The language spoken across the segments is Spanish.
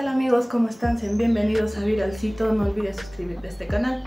amigos, ¿cómo están? Bienvenidos a Viralcito, no olvides suscribirte a este canal.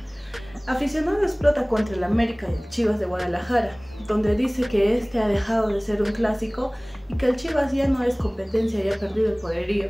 Aficionado explota contra el América y el Chivas de Guadalajara, donde dice que este ha dejado de ser un clásico y que el Chivas ya no es competencia y ha perdido el poderío.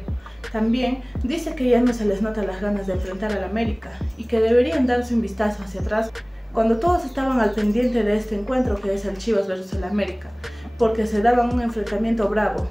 También dice que ya no se les nota las ganas de enfrentar al América y que deberían darse un vistazo hacia atrás cuando todos estaban al pendiente de este encuentro que es el Chivas versus el América, porque se daban un enfrentamiento bravo,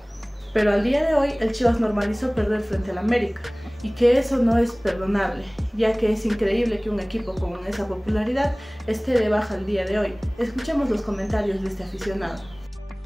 pero al día de hoy el Chivas normalizó perder frente al América y que eso no es perdonable, ya que es increíble que un equipo con esa popularidad esté de baja al día de hoy. Escuchemos los comentarios de este aficionado.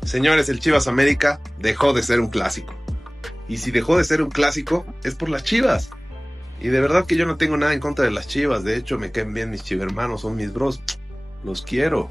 Señores, el Chivas América dejó de ser un clásico. Y si dejó de ser un clásico es por las Chivas. Y de verdad que yo no tengo nada en contra de las Chivas, de hecho me caen bien mis chivermanos, son mis bros, los quiero.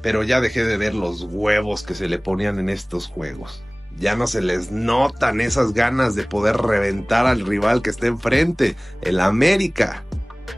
Pero ya dejé de ver los huevos que se le ponían en estos juegos ya no se les notan esas ganas de poder reventar al rival que esté enfrente, el América.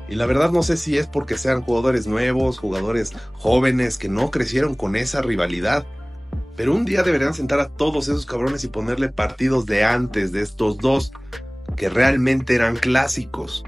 Y la verdad no sé si es porque sean jugadores nuevos, jugadores jóvenes que no crecieron con esa rivalidad. Pero un día deberían sentar a todos esos cabrones y ponerle partidos de antes de estos dos, que realmente eran clásicos.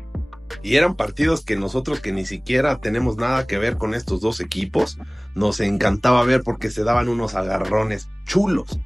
Y eran partidos que nosotros que ni siquiera tenemos nada que ver con estos dos equipos, nos encantaba ver porque se daban unos agarrones chulos.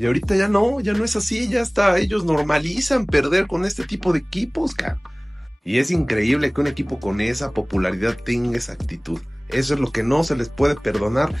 Y ahorita ya no, ya no es así, ya está, ellos normalizan perder con este tipo de equipos, cara. Y es increíble que un equipo con esa popularidad tenga esa actitud. Eso es lo que no se les puede perdonar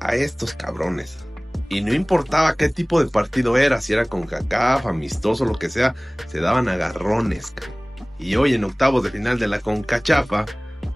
a estos cabrones. Y no importaba qué tipo de partido era, si era con CACAF, amistoso, lo que sea, se daban agarrones. Y hoy en octavos de final de la Concachafa,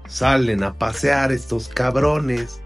salen a pasear estos cabrones.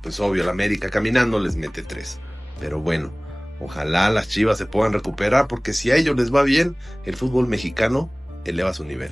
Pues obvio, la América caminando les mete tres. Pero bueno, Ojalá las Chivas se puedan recuperar porque si a ellos les va bien, el fútbol mexicano eleva su nivel.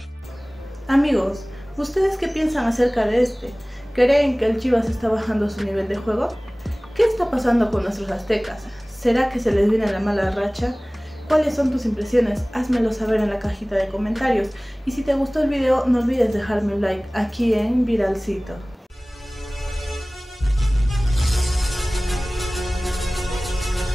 Amigos, ¿ustedes qué piensan acerca de este? ¿Creen que el Chivas está bajando su nivel de juego? ¿Qué está pasando con nuestros aztecas? ¿Será que se les viene la mala racha? ¿Cuáles son tus impresiones? Házmelo saber en la cajita de comentarios. Y si te gustó el video, no olvides dejarme un like aquí en Viralcito.